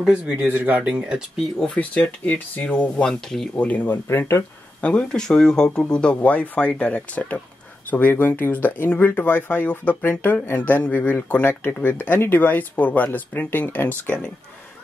Today's video is regarding HP OfficeJet 8013 all-in-one printer. I'm going to show you how to do the Wi-Fi direct setup. So we're going to use the inbuilt Wi-Fi of the printer and then we will connect it with any device for wireless printing and scanning.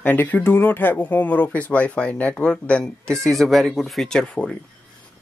And if you do not have a home or office Wi-Fi network then this is a very good feature for you.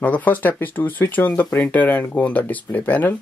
Now the first step is to switch on the printer and go on the display panel.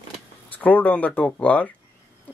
Scroll down the top bar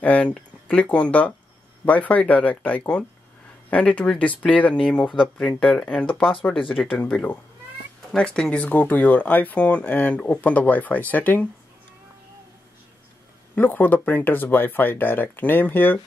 and click on the Wi-Fi direct icon and it will display the name of the printer and the password is written below. Next thing is go to your iPhone and open the Wi-Fi setting. Look for the printer's Wi-Fi direct name here.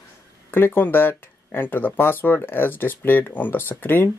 Click on that, enter the password as displayed on the screen.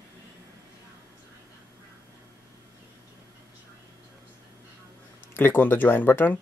Click on the join button.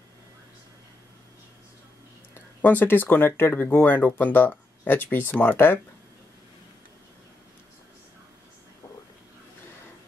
Once it is connected, we go and open the HP Smart app.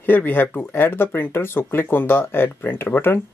Here we have to add the printer so click on the add printer button.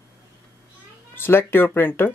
Select your printer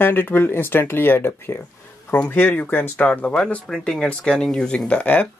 and it will instantly add up here. From here you can start the wireless printing and scanning using the app.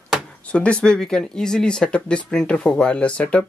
So this way we can easily set up this printer for wireless setup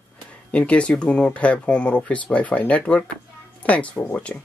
in case you do not have home or office Wi-Fi network. Thanks for watching.